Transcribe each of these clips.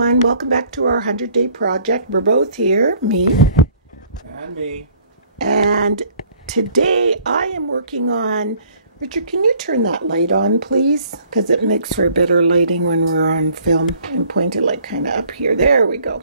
everyone. Welcome back to our 100 day project. We're both here, me And me. and today I am working on. Richard, can you turn that light on, please? Because it makes for better lighting when we're on film and point it like kind of up here. There we go.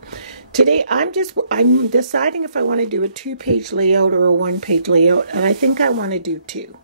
Today I'm just I'm deciding if I want to do a two page layout or a one page layout, and I think I want to do two.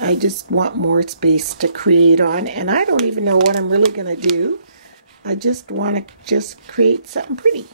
I just want more space to create on, and I don't even know what I'm really going to do. I just want to just create something pretty.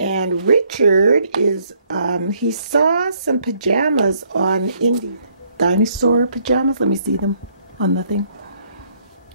And Richard is, um, he saw some pajamas on Indy. Dinosaur pajamas. Let me see them on the thing.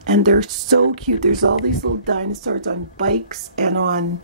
And they're so cute. There's all these little dinosaurs on bikes and on.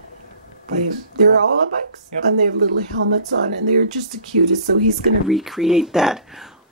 They, they're all on bikes. Yep. And they have little helmets on, and they're just the cutest. So he's going to recreate that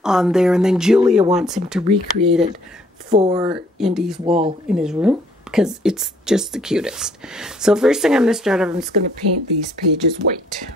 on there. And then Julia wants him to recreate it for Indy's wall in his room because it's just the cutest. So first thing I'm going to start off, I'm just going to paint these pages white.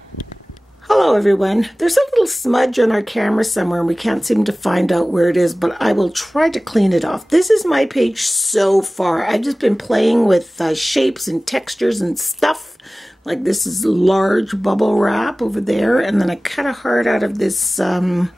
Hello everyone. There's a little smudge on our camera somewhere and we can't seem to find out where it is, but I will try to clean it off. This is my page so far. I've just been playing with uh, shapes and textures and stuff. Like this is large bubble wrap over there and then I cut a heart out of this um,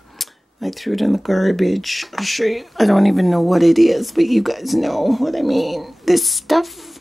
I threw it in the garbage. I'll show you. I don't even know what it is, but you guys know what I mean. This stuff.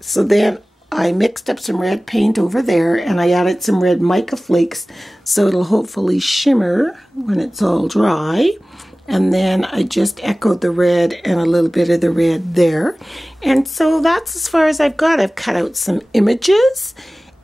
So then I mixed up some red paint over there and I added some red mica flakes so it'll hopefully shimmer when it's all dry. And then I just echoed the red and a little bit of the red there. And so that's as far as I've got. I've cut out some images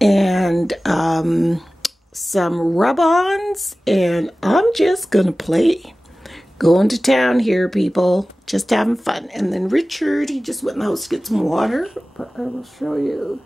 and um, some rub-ons and I'm just gonna play. Going to town here, people. Just having fun. And then Richard, he just went in the house to get some water. But I will show you.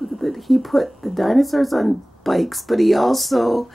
Look at that. He put the dinosaurs on bikes, but he also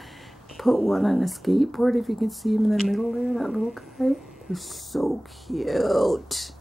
put one on a skateboard, if you can see him in the middle there, that little guy. They're so cute.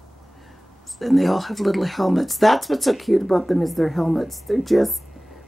And they all have little helmets. That's what's so cute about them is their helmets. They're just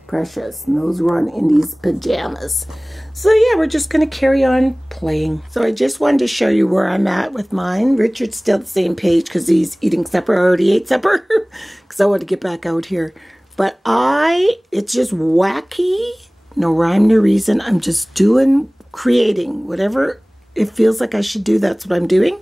precious. And those were on Indy's pajamas. So yeah, we're just going to carry on playing. So I just wanted to show you where I'm at with mine. Richard's still the same page because he's eating supper. I already ate supper because I want to get back out here. But I, it's just wacky. No rhyme, no reason. I'm just doing, creating whatever it feels like I should do. That's what I'm doing.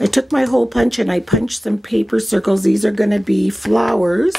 I took my hole punch and I punched some paper circles. These are going to be flowers.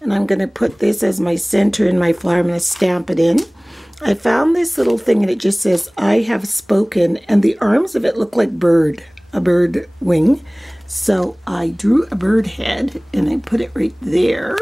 And I'm going to put this as my center in my flower. I'm going to stamp it in. I found this little thing and it just says, I have spoken. And the arms of it look like bird, a bird wing. So I drew a bird head and I put it right there.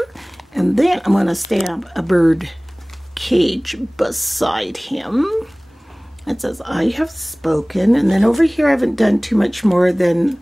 And then I'm going to stamp a bird cage beside him. It says, I have spoken. And then over here, I haven't done too much more than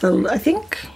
the, I think,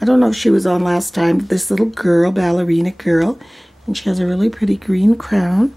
I don't know if she was on last time, but this little girl, ballerina girl. And she has a really pretty green crown.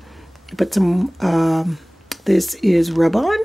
I put some, um, this is rub-on.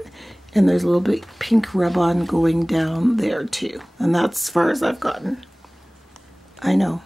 And there's a little bit pink rub-on going down there too. And that's as far as I've gotten. I know.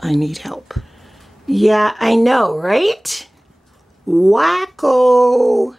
I need help. Yeah, I know, right? Wacko.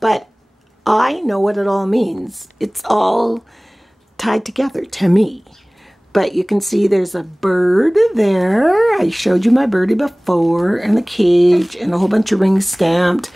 But I know what it all means. It's all tied together to me. But you can see there's a bird there. I showed you my birdie before, and the cage, and a whole bunch of rings stamped.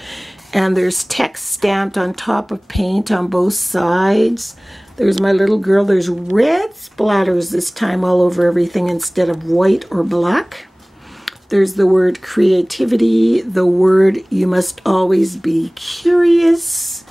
And there's text stamped on top of paint on both sides. There's my little girl. There's red splatters this time all over everything instead of white or black. There's the word creativity, the word you must always be curious.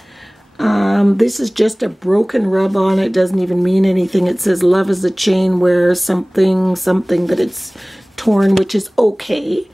Um, this is just a broken rub on. It doesn't even mean anything. It says love is a chain where something, something, but it's torn, which is okay.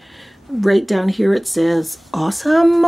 Right down here it says awesome.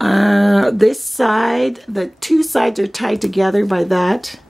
Uh, this side, the two sides are tied together by that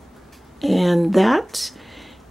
and that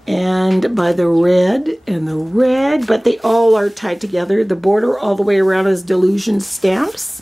and by the red and the red, but they all are tied together. The border all the way around is Dylusion stamps.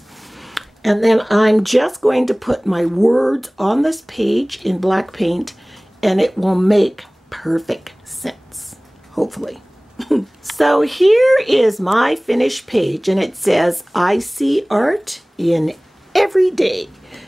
And then I'm just going to put my words on this page in black paint and it will make perfect sense, hopefully. so here is my finished page and it says, I see art in every day.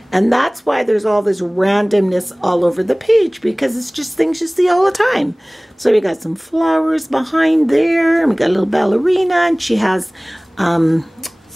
And that's why there's all this randomness all over the page because it's just things you see all the time. So we got some flowers behind there, and we got a little ballerina, and she has um,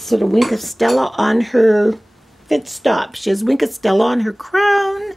sort of Wink of Stella on her fit stop. She has Wink of Stella on her crown,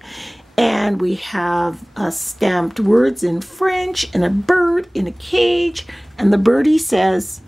and we have uh, stamped words in French and a bird in a cage, and the birdie says,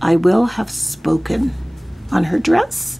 I will have spoken on her dress.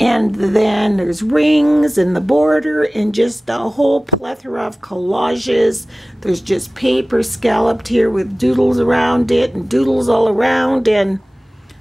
And then there's rings and the border and just a whole plethora of collages. There's just paper scalloped here with doodles around it and doodles all around. And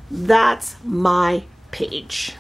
that's my page.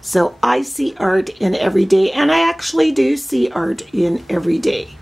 So I see art in every day, and I actually do see art in every day.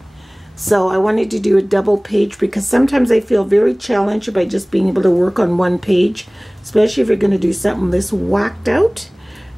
So I wanted to do a double page because sometimes I feel very challenged by just being able to work on one page, especially if you're going to do something this whacked out.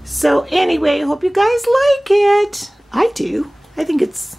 So anyway, hope you guys like it. I do. I think it's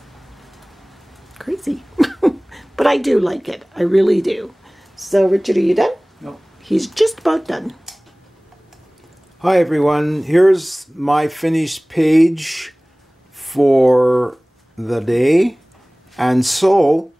crazy. but I do like it. I really do. So Richard, are you done? No. He's just about done. Hi everyone, here's my finished page for the day. And so,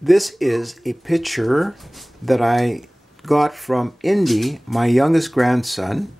this is a picture that I got from Indy, my youngest grandson,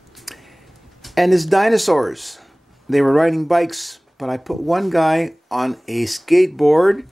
and his dinosaurs. They were riding bikes, but I put one guy on a skateboard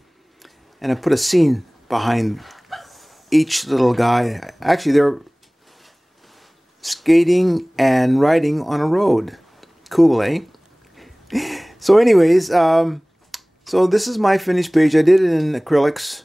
and I put a scene behind each little guy. Actually, they're skating and riding on a road. Cool, eh? So anyways, um, so this is my finished page. I did it in acrylics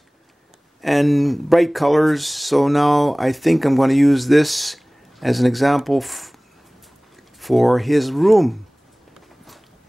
and bright colors. So now I think I'm going to use this as an example for his room.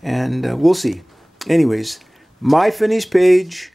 And uh, we'll see. Anyways, my finished page,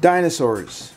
dinosaurs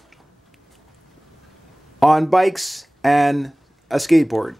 on bikes and a skateboard.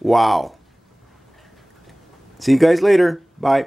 Wow. See you guys later. Bye.